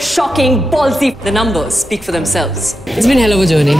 shocking, ballsy. The numbers speak for themselves. It's been a hell of a journey.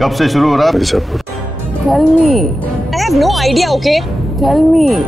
कब से शुरू हो रहा है Tell me. I have no idea, okay? Tell me.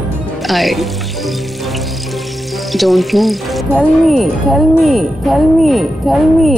I don't know. Tell me. Tell me. Tell me. Tell me.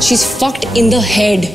She's fucked in the head.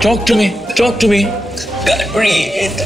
Talk to me. Talk to me. Gotta breathe.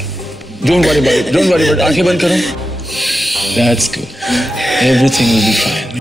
Don't worry about it. Don't worry about it. आंखें बंद करो. That's good. Everything will be fine.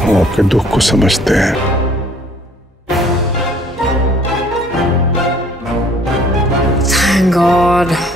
हम आपके दुख को समझते हैं Thank God.